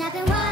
Nothing was